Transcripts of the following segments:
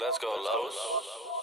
Let's go, Los.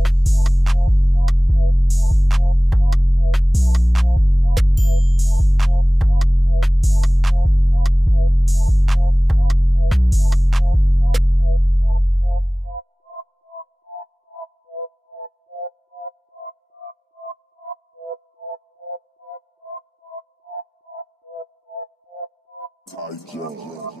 Ty Jones.